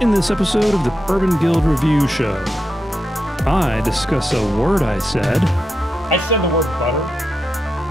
In this episode of the Bourbon Guild Review Show, I discuss a word I said, I said the word butter.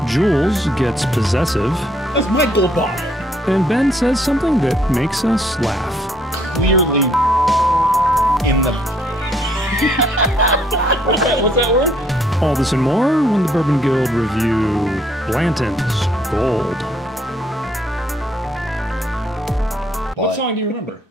Jules gets possessive, That's my gold bar. and Ben says something that makes us laugh. clearly in the What's that, what's that word? All this and more when the Bourbon Guild review Blanton's Gold. What song do you remember?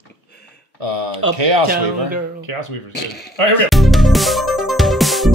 Uh, Chaos Uptown Weaver. Girl. Chaos Weaver's good. All right, here we go.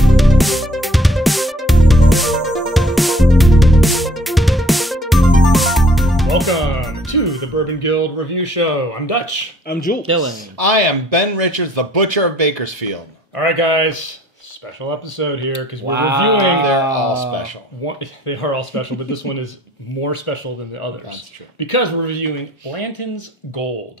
Welcome to the Bourbon Guild Review Show. I'm Dutch. I'm Jules. Dylan. I am Ben Richards, the Butcher of Bakersfield. All right, guys. Special episode here because we're Wow. reviewing. They're all special. One, they are all special, but this one is more special than the others. That's true. Because we're reviewing Blanton's Gold.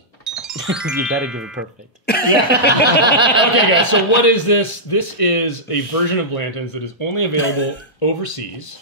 you better give it perfect. Okay, guys. So what is this? This is a version of Blanton's that is only available overseas,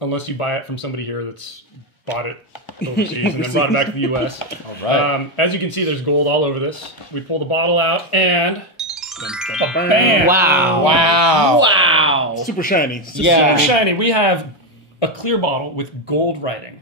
unless you buy it from somebody here that's bought it overseas and then brought it back to the U.S. All right. Um, as you can see, there's gold all over this. We pull the bottle out and bam! Wow. wow. Wow. Super shiny. Super Yeah. shiny. shiny. We have a clear bottle with gold writing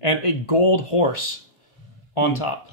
and a gold horse on top.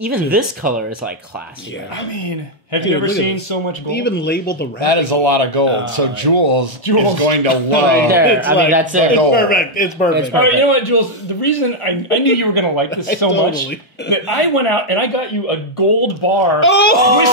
Even this color is like classy. Yeah. I mean, have Dude, you ever seen so much They gold? even labeled the wrapping. That is a lot of gold. Uh, so Jules, Jules. is going to love. There. It's I mean, that's it. It's perfect. It's perfect. It's All right, you know what, Jules? The reason I, I knew you were going to like this so Totally. much that I went out and I got you a gold bar Oh! whiskey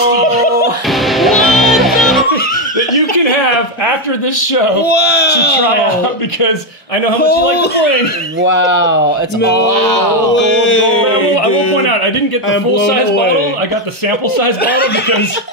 that you can have after this show to try out because I know how much you like the bling. Wow. It's No all way, But I will, I will point out I didn't get the I'm full size away. bottle. I got the sample size bottle because.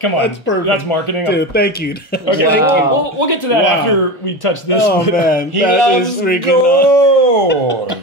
Come on, That's perfect. That's marketing. Dude, thank you. Okay, Thank we'll, you. we'll, we'll get to that Wow. after we touch this. Oh man, He that loves is freaking. gold.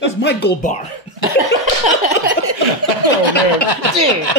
That's my gold bar. Oh, man.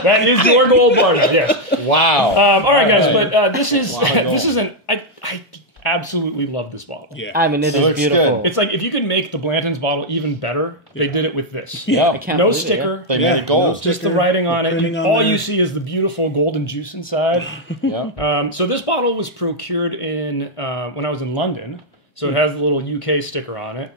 That is your gold bar. Yes. wow. Um, all right, guys, but uh, this is Lot this is an I, I absolutely love this bottle. Yeah. I mean, it It is beautiful. good. It's like if you could make the Blanton's bottle even better, they did it with this. yeah. I can't No believe it, sticker, They made it gold. no just the sticker, writing the on it. on All there. you see is the beautiful golden juice inside. yeah. Um, so this bottle was procured in uh, when I was in London. So it has the little UK sticker on it.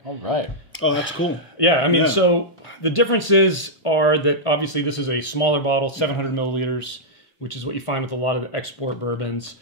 All right. Oh, that's cool. Yeah, I mean, Yeah. so the differences are that obviously this is a smaller bottle, 700 milliliters, which is what you find with a lot of the export bourbons.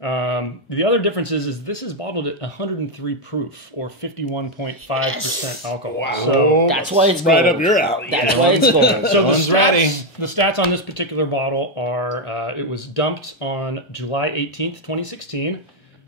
Um, the other difference is, is this is bottled at 103 proof or 51.5% alcohol. Wow. So, That's why it's gold. Right up your alley. That's why it's gold. so the stats, ready. the stats on this particular bottle are uh, it was dumped on July 18th, 2016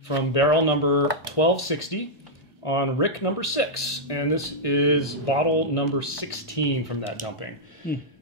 from barrel number 1260 on Rick number six. And this is bottle number 16 from that dumping.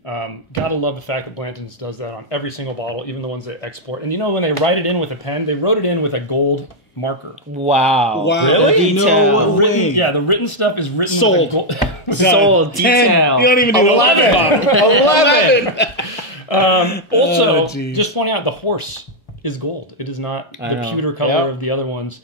Um, gotta love the fact that Blanton's does that on every single bottle, even the ones they export. And you know, when they write it in with a pen, they wrote it in with a gold marker. Wow. Wow. The detail. No way. Yeah, the written stuff is written Sold. with a gold. Sold. Ten. Detail. You don't even need a Eleven. bottle. Eleven. Also, Oh, just pointing out the horse is gold. It is not I the know. pewter color Yeah. of the other ones.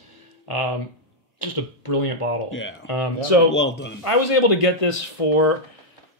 Um, just a brilliant bottle. Yeah. Um, So Well done. I was able to get this for.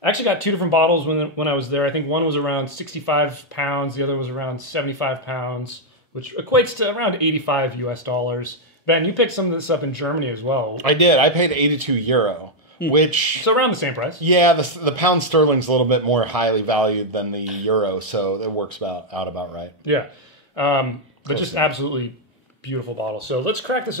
I actually got two different bottles when when I was there. I think one was around 65 pounds, the other was around 75 pounds, which equates to around 85 US dollars. Ben, you picked some of this up in Germany as well, I did. I paid 82 euro, which so around the same price. yeah, the the pound sterling's a little bit more highly valued than the euro, so it works about out about right. Yeah, um, but just absolutely beautiful bottle. So let's crack this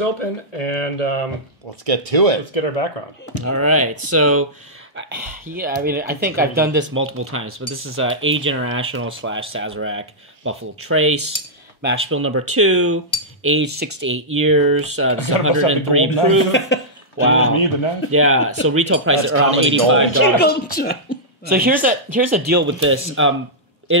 open and um, Let's get to it. let's get our background. All right. So, I- yeah, I mean, I think I've done this multiple times, but this is uh, Age International slash Sazerac Buffalo Trace mash bill number two, age six to eight years. Uh, this is gotta bust out the 103 proof. Wow. Me, the knife. Yeah, so retail price That's is around eighty-five gold. dollars. So here's a here's a deal with this. Um, it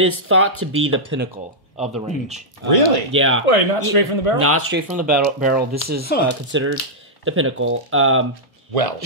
is thought to be the pinnacle of the range. Uh, Really? yeah. Wait, not straight from the barrel. Not straight from the barrel. barrel. This is uh, considered the pinnacle. Um, Well,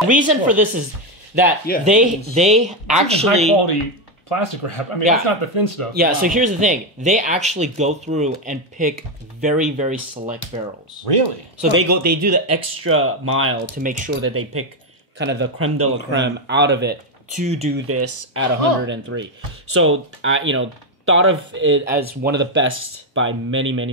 the reason for this is that Yeah. they they high actually quality plastic wrap. I mean, Yeah. it's not the thin stuff. yeah. So uh, here's the thing: they actually go through and pick very very select barrels. really? So they go they do the extra mile to make sure that they pick kind of the creme de la mm-hmm. creme out of it to do this at 103. So I, you know, thought of it as one of the best by many, many,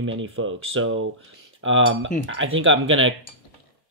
many folks. So um, hmm. I think I'm gonna.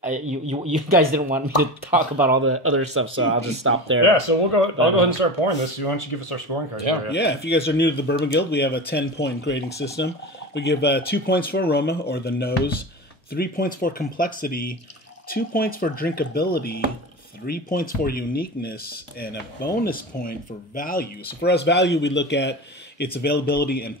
I, you, you you guys didn't want me to talk about all the other stuff, so I'll just stop there. Yeah, so we'll go. I'll go ahead and start pouring this. Why don't you give us our scoring card? Yeah. here? Yeah, if you guys are new to the Bourbon Guild, we have a 10 point grading system. We give uh, two points for aroma or the nose, three points for complexity, two points for drinkability, three points for uniqueness, and a bonus point for value. So for us, value, we look at its availability and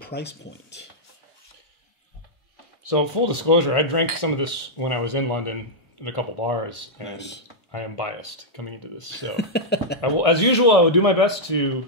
price point. So full disclosure, I drank some of this when I was in London in a couple bars, and I am biased coming into this. So, I will, as usual, I will do my best to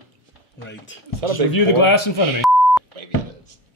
Right. Is that a big review the glass in front of me. Maybe it is.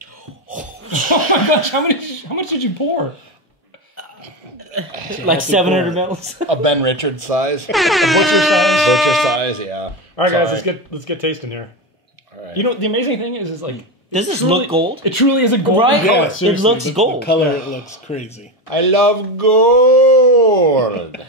Oh my gosh, how many? How much did you pour? like 700 mils. A Ben Richards size. A butcher size. Butcher size, yeah. All right, guys, let's get let's get tasting here. All right. You know, the amazing thing is, is like Does this truly- look gold? It truly is a gold. Right? color. it looks the, gold. The color it looks crazy. I love gold.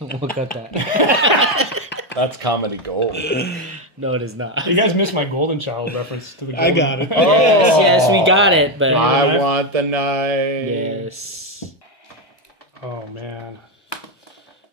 Look at that. That's comedy gold. No, it is not. You guys missed my golden child reference to the. I got it. Yes, oh. yes, we got it, but I want the knife. yes. Oh man,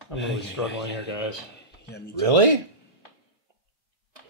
I'm really struggling here, guys. Yeah, me too. Really?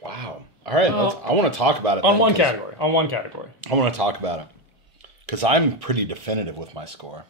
Wow. All right, let's, I want to talk about it. On then, one 'cause category. On one category. I want to talk about it because I'm pretty definitive with my score.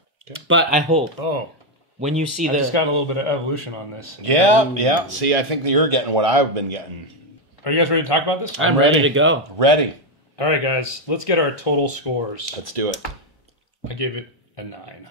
But I hope Oh, when you see I just the got a little bit of evolution on this. Yeah, yeah. See, I think that you're getting what I've been getting. Are you guys ready to talk about this? I'm ready ready. to go. Ready? All right, guys, let's get our total scores. Let's do it. I gave it a nine.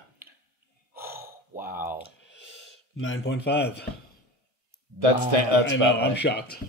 Wow. 9.5. That's that's I know, about I'm right. shocked.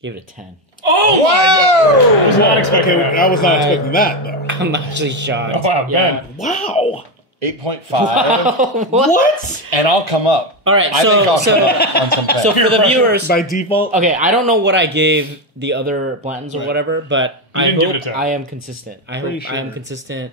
Give it a 10. Oh my god! I was not expecting Okay, that. I was not expecting that, though. I'm actually shocked. Oh, wow, yeah. Ben. Wow. Eight point five, What? and I'll come up. All right, I so think I'll so come up on some things. so for the pressure. viewers, By default? okay, I don't know what I gave the other Blantons or whatever, but I didn't give hope a 10. I am consistent. I Pretty hope I am sure. consistent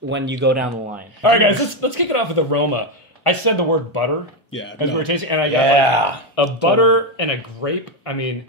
when you go down the line. All right, guys, let's let's kick it off with aroma. I said the word butter Yeah. as no. we were tasting, and I got Yeah. like a butter and a grape. I mean,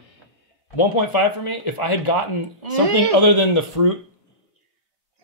1.5 for me. If I had gotten something Mm. other than the fruit,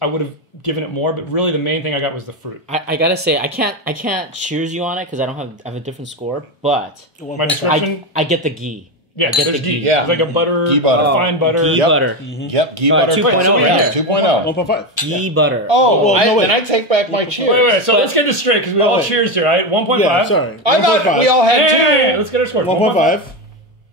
I would have given it more. But really, the main thing I got was the fruit. I, I gotta say, I can't I can't cheers you on it because I don't have I have a different score, but My I description, I get the ghee. yeah, I get there's the ghee. ghee. Yeah. It's like a butter, Ghee butter. fine butter. Ghee Yep. butter. Yep, ghee Uh, butter. 2.0 yeah, right there. 2.0. 1.5. Ghee butter. Oh, well, I, no, wait. then I take back my cheers. Wait, wait, so But- let's get this straight because we Oh, all wait. cheers here, right? 1.5. Yeah, sorry. I thought we all Hey, had hey, hey, two. let's get our scores. 1.5.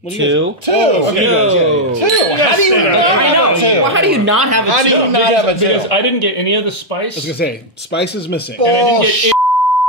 What Two. Two. Oh, Okay, guys, yeah, yeah. Two. How do you not there. I have know. a two? Well, how do you not have How a do two? you not have a two? Because I didn't get any of the spice. I was gonna say spice is missing. and I didn't get,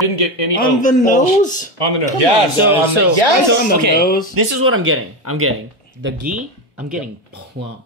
I didn't get any On the nose? On the nose. Yes. So- on so- yes. It's on the okay, nose. this is what I'm getting. I'm getting the ghee. I'm getting plum.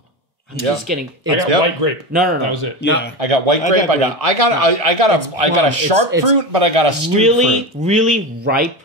I'm Yep. just getting. I got Yep. white grape. no, no, no. That was it. Yeah. I got white I grape. got I got. I got. I, I got a. I got a plum. sharp It's- it's fruit, but I got a stewed really, fruit. really ripe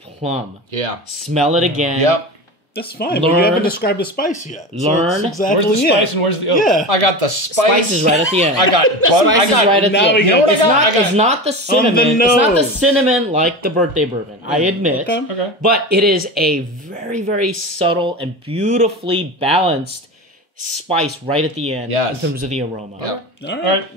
plum. Yeah. Smell it again. Yep. That's fine, but you haven't described the spice yet. So Learn. it's exactly Where's the it. spice and where's the oak? Yeah. I got the spice. Spice is right at the end. I got butter. Spice I is got. right at the end. You know what I it's got? not. It's not the cinnamon. It's not the cinnamon like the birthday bourbon. I admit. Okay. Okay. But it is a very, very subtle and beautifully balanced spice right at the end Yes. in terms of the aroma. Yep. All All right. right,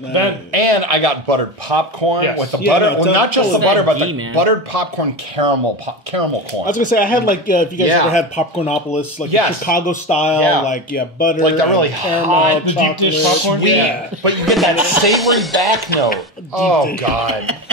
Nice. Ben. And I got buttered popcorn Yes. with the Yeah, butter. no, well, tell- not just the tell butter, but the ghee, man. buttered popcorn caramel po- caramel corn. I was gonna say I had like uh, if you guys Yeah. ever had popcornopolis, like the Yes. Chicago style, Yeah. like yeah, butter, Like that really caramel, hot- The deep dish chocolate. popcorn? Sweet, Yeah. but you get that savory back note. Oh. God.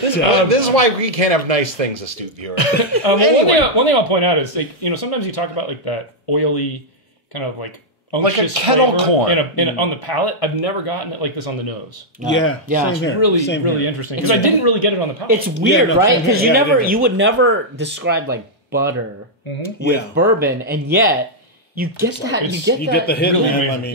This, this is why we can't have nice things, astute viewer. Um, well, one, thing, I- one thing I'll point out is, like, you know, sometimes you talk about like that oily kind of like Like a kettle corn. in a, in a, on the palate. I've never gotten it like this on the nose. Yeah, Yeah, same it's here. Really, same really here. interesting because I didn't really get it on the palate. It's weird, no, right? Because you Yeah, never, you would never describe like butter Yeah, bourbon, and yet you get that. You get you that. get the hit, really man. I mean,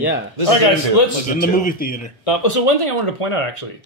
Yeah. This All is right, guys, a two. let's- This is like a in the movie theater. Uh, so one thing I wanted to point out actually,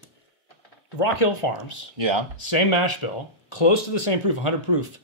Rock Hill Farms, Yeah. same mash bill, close to the same proof, 100 proof,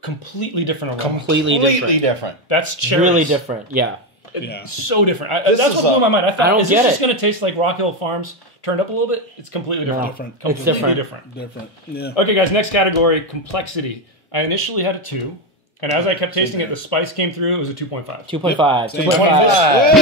completely different aroma. Completely Completely different. different. That's cherries. Really different. Yeah. Yeah, So different. I, This that's is what blew a- my mind. I thought, I don't is get this just it. going to taste like Rock Hill Farms turned up a little bit? It's completely different. Different. It's Completely different. different. different. Yeah, Okay, guys, next category complexity. I initially had a two. And as I kept tasting it, the spice came through. It was a 2.5. Two point five. Two Same. point five.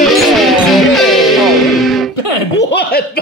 What?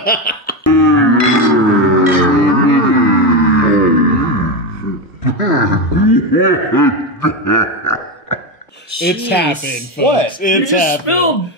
It's Jeez. happened, folks. What? It's You just happened. spilled.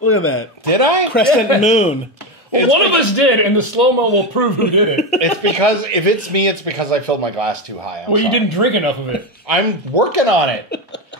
Look at that. Did I? Crescent moon. Well, one of us did, and the slow mo will prove who did it. It's because if it's me, it's because I filled my glass too high. I'm Well, you didn't drink enough of it. I'm working on it.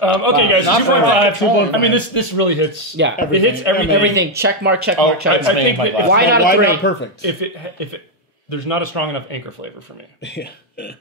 Um, okay, guys, Not two for point rocket I mean, this this really hits. Yeah. it hits Everything. everything. Everything. Check mark. Check Oh, mark. Check I, mark. I think my that Why not Why three? not perfect? if it if it there's not a strong enough anchor flavor for me. Yeah.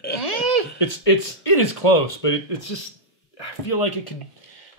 it's it's it is close, but it, it's just I feel like it could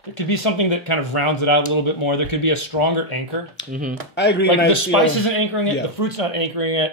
there could be something that kind of rounds it out a little bit more. There could be a stronger anchor. Mm-hmm. I agree. Like and I the spice feel- isn't anchoring it, yeah. the fruit's not anchoring it,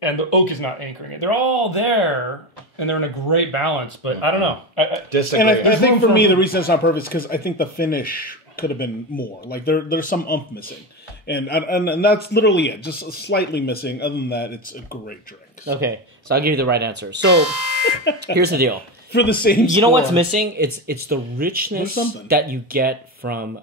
and the oak is not anchoring it. They're all there, and they're in a great balance. But I don't know. I, I, Disagree. And I, I think for for me, the reason it's not perfect is because I think the finish could have been more. Like there, there's some umph missing, and, and and that's literally it, just slightly missing. Other than that, it's a great drink. Okay, so I'll give you the right answer. So here's the deal. For the same, You know what's missing? It's it's the richness that you get from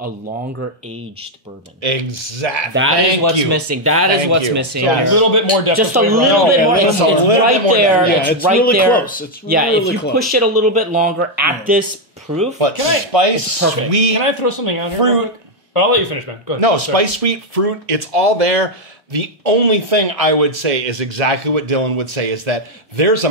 a longer aged bourbon. exactly. That is Thank what's you. missing. That is Thank what's you. missing. so a little bit more depth. just a little Oh, bit more. It's, all. it's A little right there. there. Yeah, it's, it's right really there. close. It's yeah, if you close. push it a little bit longer at this proof, But I- spice, Okay, sweet, Can I throw something out here? fruit. quick? Oh, I'll let you finish, man. Go ahead. No, oh, Sorry. spice, sweet, fruit, it's all there. The only thing I would say is exactly what Dylan would say is that there's a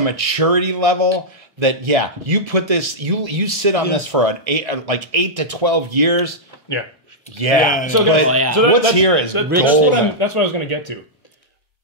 maturity level that yeah, you put this you you sit on this for an eight uh, like 8 to 12 years. Yeah. Yeah. Yeah, So, yeah. guys, Oh, yeah. so that, What's that's, here is that- gold. That's what, I'm, that's what I was going to get to.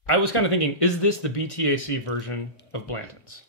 I was kind of thinking, is this the BTAC version of Blanton's?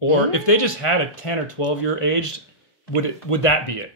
Or if they just had a 10 or 12 year aged, would it would that be it?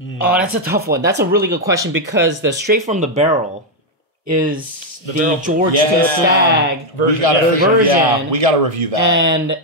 Oh, that's a tough one. That's a really good question because the straight from the barrel is the, barrel- George Yeah. the Stagg, we Version, got to yeah. version. Yeah, we got to review that. and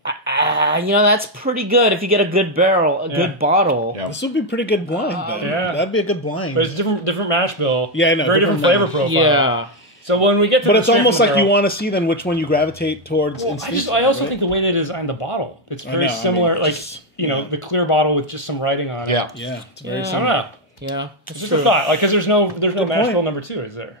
uh, you know that's pretty good if you get a good barrel, a good bottle. Yeah. This would be pretty good blind. though. yeah. that'd be a good blind. But it's different different mash bill. Yeah, I know, Very different, different flavor mash. profile. Yeah. So when we get to but the it's almost from the like you want to see then which one you gravitate towards. Well, I just I also right? think the way they designed the bottle, it's I very know, I mean, similar. like just- you know, yeah. the clear bottle with just some writing on it. yeah. yeah, it's very Yeah. I don't similar. know. Yeah. It's just a thought, like because there's no there's no mash bill number two, is there?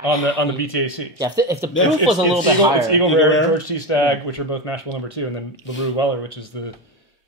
On the on the BTAC. Yeah, if the, if the proof it's- was a little bit Eagle, higher. It's Eagle, Eagle Rare, Rare. and George T. Stagg, which are both mash bill number two, and then LaRue Weller, which is the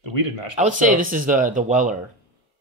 the wheated mash. I would say So- this is the the Weller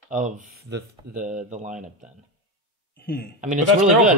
of the the the lineup. Then, I mean, it's really good.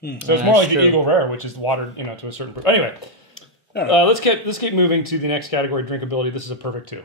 proof. So it's more like true. the Eagle Rare, which is watered, you know, to a certain proof. Anyway, uh, let's get let's keep moving to the next category, drinkability. This is a perfect two.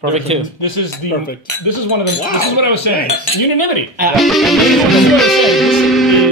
Perfect too. This is the Perfect. This is one of the. This is what I was saying. Unanimity. Uh, This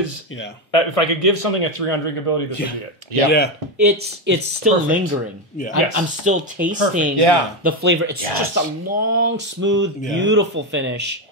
is what I was saying. This is Yeah, uh, if I could give something a three on drinkability, this would be it. Yeah. yeah, it's it's still Perfect. lingering. Yeah. I'm, I'm still tasting Yeah. the flavor. It's Yes. just a long, smooth, Yeah. beautiful finish.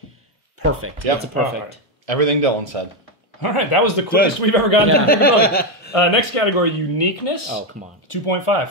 Perfect. Yep. It's a perfect. Everything Dylan said. All right, that was the quickest Good. we've ever gotten Yeah. Uh, next category, uniqueness. Oh come on. Two point five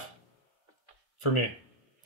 for me.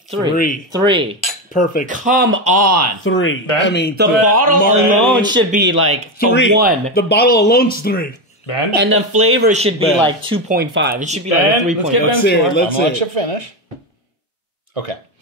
Three. Three. Three. Perfect. Come on. Three. Ben? I mean, The th- bottle Mark- alone should be like three. one. The bottle alone's three. Ben, and the flavor should be Ben. like 2.5. It should be Ben, like a 3. let's get point. Let's Ben hear it. Let's I'm gonna let you it. finish. Okay.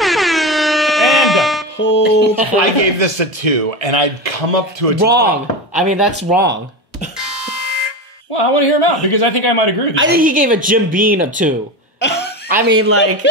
and Whole I gave this a two, and I'd come up to a two. Wrong. I mean, that's wrong. well, I want to hear him out because I think I might agree with you. I think he gave a Jim Beam a 2. I mean, like,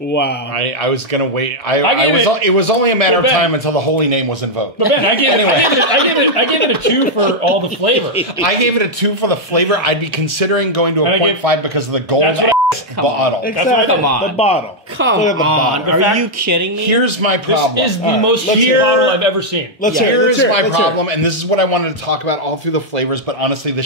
wow. I, I was gonna wait. I, I I, was. it- It was only a matter of Ben. time until the holy name was invoked. but Ben, I gave, it, I, gave it, I gave it, I gave it a two for all the flavor. I gave it a two for the flavor. I'd be considering going to And a I point gave- five because of the gold That's what ass bottle. Exactly. Come on. The bottle. come Look at the on. bottle. Are fact- you kidding me? Here's my problem. This is the All right, most let's cheap hear it. bottle I've ever seen. Let's hear it. Here's Let's hear it. my Let's hear it. problem, and this is what I wanted to talk about all through the flavors. But honestly, this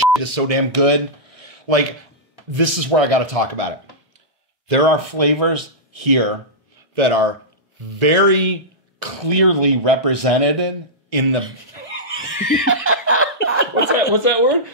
shit is so damn good. Like, this is where I got to talk about it. There are flavors here that are very clearly represented in the What's that? What's that word?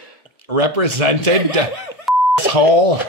represented whole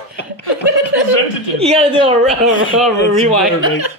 Representative. you gotta do a, re- a re- rewind. Perfect.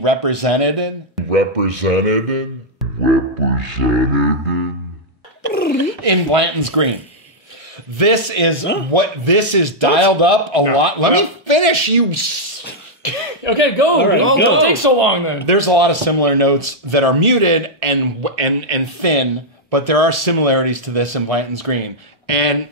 represented represented in Blanton's Green. This is what this is dialed up a lot. Let me finish, you. Okay, go. right, go. Don't take so long then. There's a lot of similar notes that are muted and and and thin, but there are similarities to this in Blanton's Green, and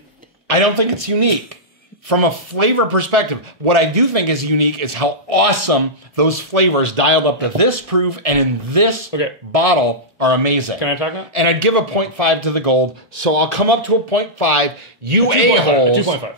I don't think it's unique. From a flavor perspective, what I do think is unique is how awesome those flavors dialed up to this proof and in this Okay. bottle are amazing. Can I talk now? And I'd give a 0.5 to the gold, so I'll come up to a 0.5. You a-holes 2.5.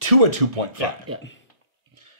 to a 2.5. Yeah.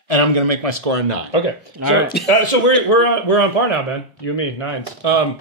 And I'm going to make my score a 9. Okay. So, uh, so we're we're on, we're on par now, Ben. You and me, nines. Um,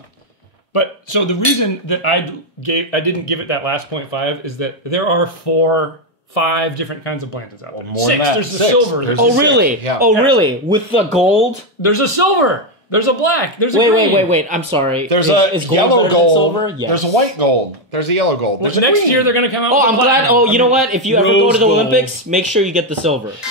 but so the reason that I gave I didn't give it that last point five is that there are four, five different kinds of Blantons out there. more Six. than that. There's the Six. silver. There's There's, Oh, really? Yeah. Oh, Yeah. really? With the gold? there's a silver. There's a black. There's a Wait, green. wait, wait, wait. I'm sorry. There's is, a is gold yellow better than gold. silver? Yes. There's a white gold. There's a yellow gold. There's a Next green. year they're gonna come out. Oh, with a I'm glad. platinum. Oh, I you know mean, what? If you ever go to the gold. Olympics, make sure you get the silver.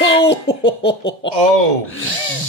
Oh,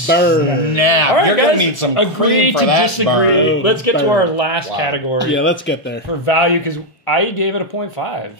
Burn. now All right, you're guys. gonna need some agree cream for to that disagree. burn. Let's get to our last Wow. category Yeah, let's get there. for value because I gave it a point five.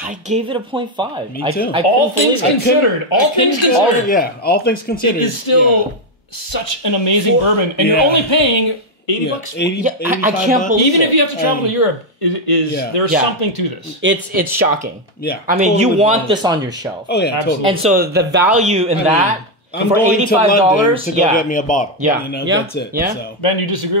I gave it a point five. Me I, too. I All things considered, all things couldn't- all- considered, yeah, all things considered. it is still such an amazing bourbon, and you're only paying eighty yeah. bucks. For it. 80, Yeah, I- I can't bucks? believe Even it. if you have to travel I- to Europe, it is Yeah. there's Yeah. something to this. It's it's shocking. Yeah. I mean, totally you want valid. this on your shelf. Oh yeah, Absolutely. totally. And so the value in that I'm for going eighty to London dollars, to go yeah, get me a bottle. Yeah. you know Yeah. that's it. Yeah. So Ben, you disagree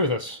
with us?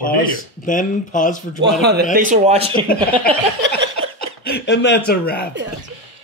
Or do pause. Ben, pause for dramatic Well, effect. thanks for watching. and that's a wrap.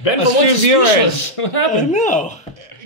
Ben, for Astute once, is viewers. speechless. What I happened? know.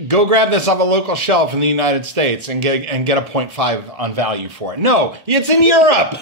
Go grab this off a local shelf in the United States and get and get a 0.5 on value for it. No, it's in Europe.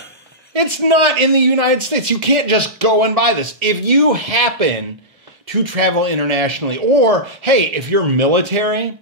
It's not in the United States. You can't just go and buy this. If you happen to travel internationally, or hey, if you're military,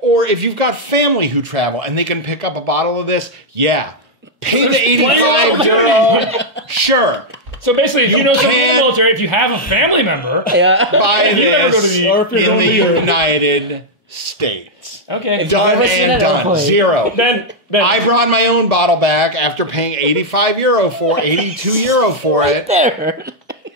or if you've got family who travel and they can pick up a bottle of this, yeah. Pay the 85 euro. Sure. So basically, if you, know somebody in the can- military, if you have a family member, yeah. Buy You never go to this the- Or if you're in going the to Europe. United States. okay, Done ever seen and an done. airplane? Zero. then then I brought my own bottle back after paying 85 euro for 82 euro for it. There.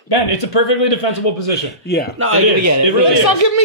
Ben, it's a perfectly defensible position. Yeah. No, It I is. get it. It really get is. Stop giving me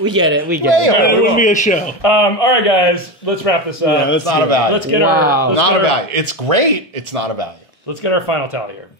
we get it. We get Hey, it. It wouldn't will. be a show. Um, all right, guys, let's wrap this up. Yeah, let's It's not do a it. value. let's get Wow. our let's not get a our, value. It's great. It's not a value. Let's get our final tally here.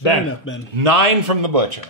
Fair Ben, enough, Ben. Nine from the butcher.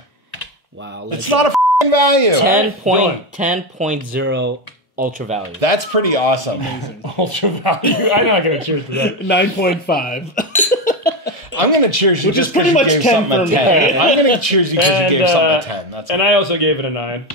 Wow. It's not a f***ing value. ten Dylan. point ten point zero ultra value. That's pretty awesome. ultra value. I'm not going to cheers to that. Nine point five. I'm going to cheers you Which is just 'cause pretty you much gave 10 something a for me. 10. I'm going to cheers you because you And, gave something uh, a 10. That's and. I also gave it a nine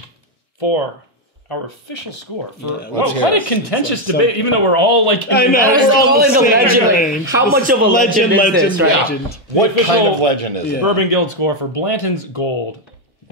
for our official score for Yeah, well, let's quite a contentious So- debate, even though we're all like I know. We're all calling the the same legend. range. How This much of a legend is legend, this, legend, right? legend. what official- kind of legend is it? Bourbon Guild score for Blanton's Gold.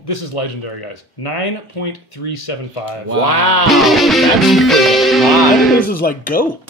This is legendary, guys. Nine point three seven five. Wow. That's pretty. This is like goat.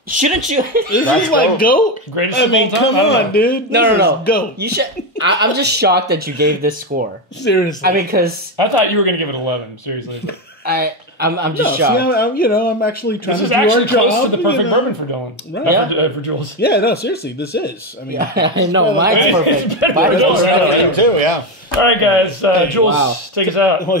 Shouldn't you? This That's is like goat. Greatest I of mean, all time? come on, dude. No, This no, is no. Goat. You should. I, I'm just shocked that you gave this score. Seriously. I mean, because I thought you were going to give it eleven. Seriously, I, I'm, I'm no, just see, shocked. I'm, I'm- you know, I'm actually trying this to is do actually our close job. to the you perfect know. bourbon for Dylan. Right. Uh, Yeah. for, uh, for Jules. Yeah, no, seriously, this is. I mean, I know mine's perfect. better Mine than is yours, perfect. right? Me too, yeah. All right, guys. Uh, Jules, wow. take us out. Well,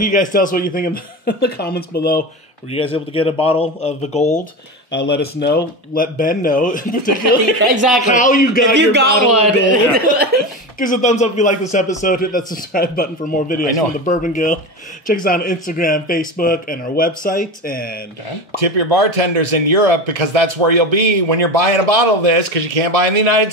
you guys tell us what you think in the, the comments below. Were you guys able to get a bottle of the gold? Uh, let us know. Let Ben know in particular Exactly. how you got If you your got bottle one. of gold. Give us a thumbs up if you like this episode. Hit that subscribe button for more videos from the Bourbon Guild. Check us out on Instagram, Facebook, and our website. And Tip your bartenders in Europe because that's where you'll be when you're buying a bottle of this because you can't buy in the United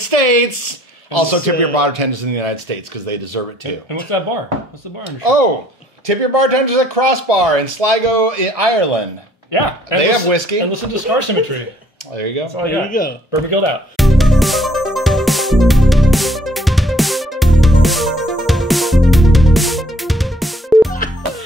States. Also, tip your bartenders in the United States because they deserve it too. And what's that bar? What's the bar? In the Oh, tip your bartenders at Crossbar in Sligo, i- Ireland. yeah. And They have listen- whiskey. And listen to Star Symmetry. There you go. Oh, there you go. Bourbon Guild out.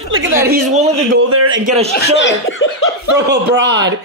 Look at that. He's willing to go there and get a shirt from abroad.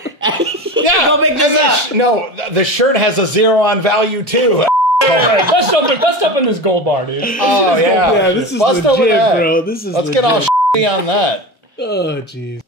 Yeah, Go make and this the up. sh- no, th- the shirt has a zero on value too. All right, bust open, bust open this gold bar, dude. Oh yeah, Yeah, this is Bust over legit, that. bro. This is Let's legit. get all shitty on that. Oh, jeez.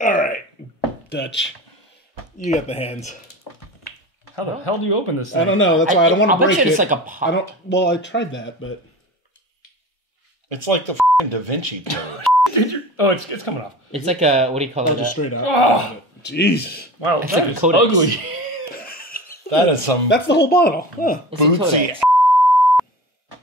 All right, Dutch. You got the hands. How the hell do you open this thing? I don't know. That's why I, don't want I'll to bet break you it. it's like a pop. I don't. Well, I tried that, but It's like the f***ing Da Vinci Code. Oh, it's it's coming off. It's like a what do you call Or it? just Uh, straight up. Oh, Jeez. wow, It's that like a is Codex. ugly. That is some That's the whole bottle. Huh. it's a bootsy Codex.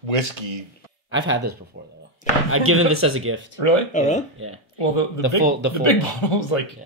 whiskey. I've had this before though. I've given this as a gift. really? Oh, really? Yeah. Well, the the, The big, full- the the full- big bottle was like,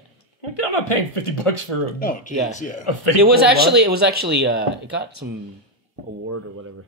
like, I'm not paying fifty bucks for a, Oh, jeez. Yeah. Yeah. a fake. It was full actually it was actually uh it got some award or whatever.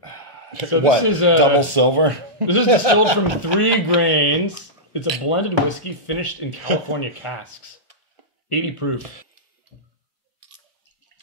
So What? this is uh, Double silver? This is distilled from three grains. It's a blended whiskey finished in California casks, eighty proof.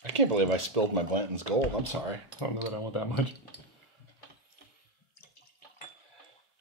I can't believe I spilled my Blanton's gold. I'm sorry. I don't know that I want that much.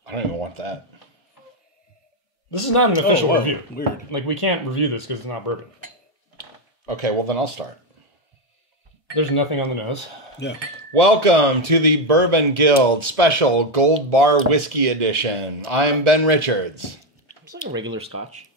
I don't even want that. This is not an Oh, official whoa. review. Weird. Like we can't review this because it's not bourbon. Okay, well then I'll start. There's nothing on the nose. Yeah. Welcome to the Bourbon Guild Special Gold Bar Whiskey Edition. I'm Ben Richards. It's like a regular scotch.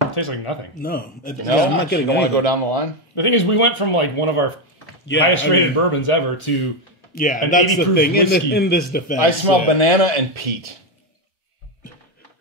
It tastes like nothing. No. It, No, yeah, I'm not getting you don't want to go down the line. The thing is, we went from like one of our Yeah, highest I rated mean, bourbons ever to Yeah, an that's the 80 proof thing. In, the, whiskey. in this defense. I smell yeah. banana and peat.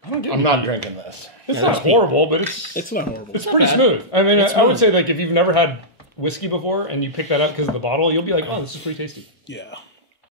I don't get I'm not drinking this. It's Yeah, not there's peat. horrible, but it's It's not horrible. it's pretty bad. smooth. I mean, It's I, I would say like if you've never had whiskey before and you pick that up because of the bottle, you'll be like, oh, this is pretty tasty. yeah.